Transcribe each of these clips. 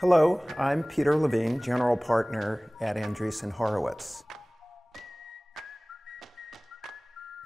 Hello, I'm Peter Levine, General Partner at Andreessen Horowitz.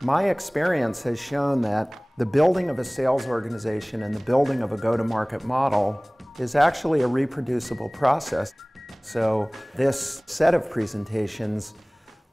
My experience has shown that the building of a sales organization and the building of a go-to-market model is actually a reproducible process. So this set of presentations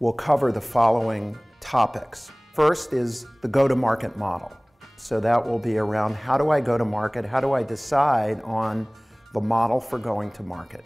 will cover the following topics. First is the go-to-market model. So that will be around how do I go to market, how do I decide on the model for going to market.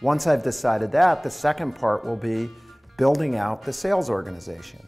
Once I've decided that, the second part will be building out the sales organization.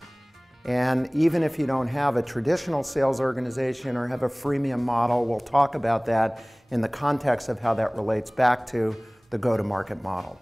And even if you don't have a traditional sales organization or have a freemium model, we'll talk about that in the context of how that relates back to the go-to-market model.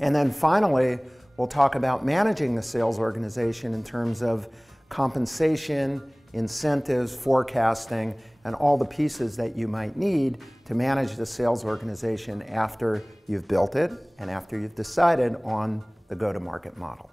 And then finally, we'll talk about managing the sales organization in terms of compensation, incentives, forecasting, and all the pieces that you might need to manage the sales organization after you've built it and after you've decided on the go-to-market model.